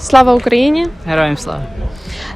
Слава Україні! Героям слава.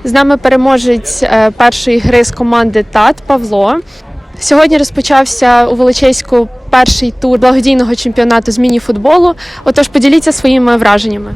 З нами переможець е, першої гри з команди ТАТ Павло. Сьогодні розпочався у Величеську перший тур благодійного чемпіонату з міні-футболу. Отож, поділіться своїми враженнями.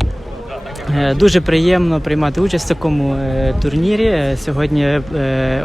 Е, Дуже приємно приймати участь в такому е, турнірі. Е, Сьогодні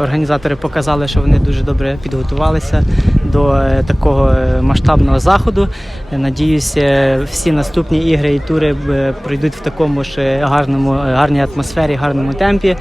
організатори показали, що вони дуже добре підготувалися до такого масштабного заходу. Надіюся, всі наступні ігри і тури пройдуть в такому ж гарному, гарній атмосфері, гарному темпі.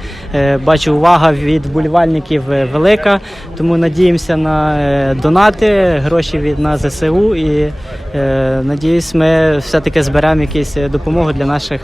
Бачу, увага від вболівальників велика, тому надіємося на донати, гроші від на ЗСУ і надіюсь, ми все-таки зберемо якусь е, допомогу для наших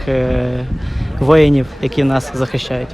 воїнів, які нас захищають.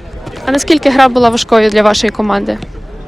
А наскільки гра була важкою для вашої команди?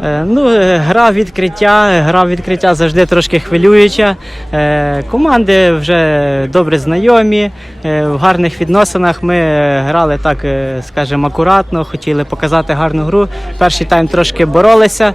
Е, Ну, е, гра відкриття, гра відкриття завжди трошки хвилююча. Е, Команди вже добре знайомі. В гарних відносинах ми грали так, скажімо, акуратно, хотіли показати гарну гру. Перший тайм трошки боролися,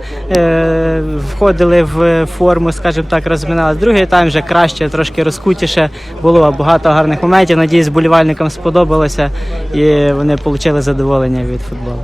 входили в форму, скажімо так, розминалися. Другий тайм вже краще, трошки розкутіше. Було багато гарних моментів. Надіюсь, болівальникам сподобалося і вони отримали задоволення від футболу.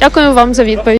Дякую вам за відповідь.